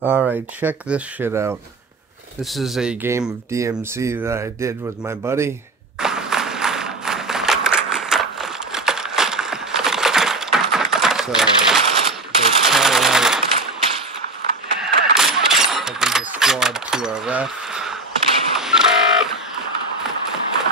Alright, check this shit out. This is a game of DMZ that I did with my buddy. So, they call out taking the squad to our left.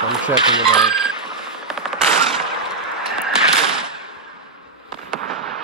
I'm checking it out.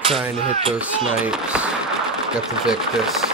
Trying to hit those snipes. Got the Victus.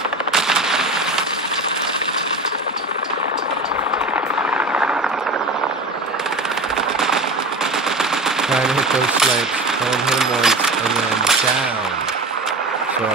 Trying to hit those snipes. Trying to hit them once and then down. So,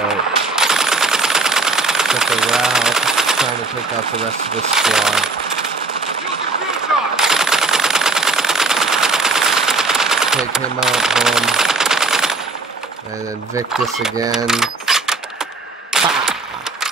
got the Raal trying to take out the rest of the squad. Take him out home. And then Victus again. Bah!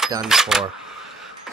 Done for.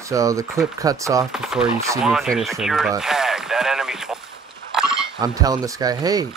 So the clip cuts off before you see me finish him, but I'm telling this guy, hey,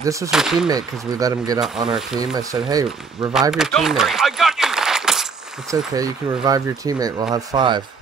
this was your teammate because we let him get on our team. I said, hey, revive your Don't worry, teammate. I got you. It's okay, you can revive your teammate. We'll have five.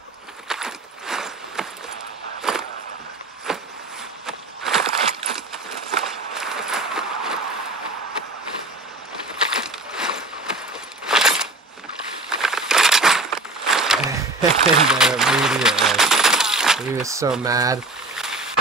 and then immediately, he was so mad.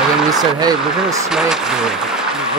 And then we said, hey, we're gonna snipe, dude.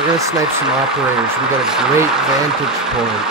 We're gonna snipe some operators. We've got a great vantage point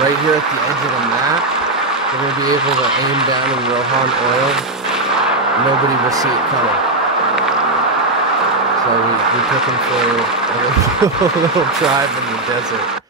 right here at the edge of the map. We're gonna be able to aim down in Rohan oil. Nobody will see it coming. So we, we took him for a little, little drive in the desert.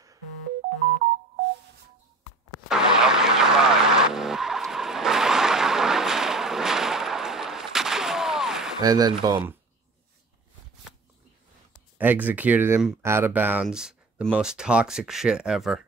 And then boom. Executed him out of bounds. The most toxic shit ever.